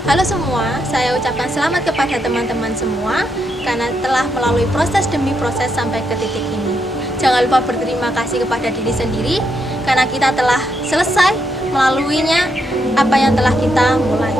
Halo semua, saya ucapkan selamat kepada teman-teman semua karena telah melalui proses demi proses sampai ke titik ini. Jangan lupa berterima kasih kepada diri sendiri karena kita telah selesai melaluinya apa yang telah kita mulai.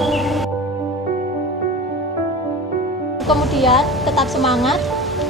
Kemudian tetap semangat,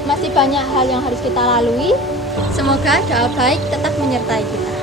masih banyak hal yang harus kita lalui. Semoga doa baik tetap menyertai kita.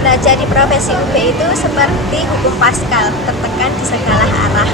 Belajar di profesi UB itu seperti hukum Pascal, tertekan di segala arah.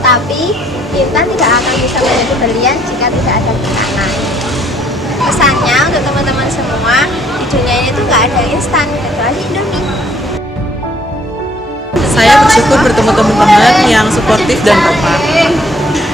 Tapi kita tidak akan bisa menjadi berlian jika tidak ada tekanan. Pesannya untuk teman-teman semua, di dunia ini tuh nggak ada instan kecuali Indomie. Saya bersyukur bertemu teman-teman yang suportif dan kompak.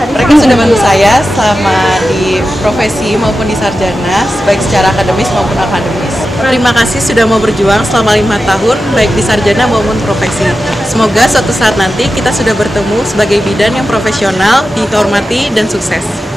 Mereka sudah bantu saya selama di profesi maupun di sarjana, baik secara akademis maupun akademis. Terima kasih sudah mau berjuang selama lima tahun, baik di sarjana maupun profesi. Semoga suatu saat nanti kita sudah bertemu sebagai bidan yang profesional, dihormati, dan sukses.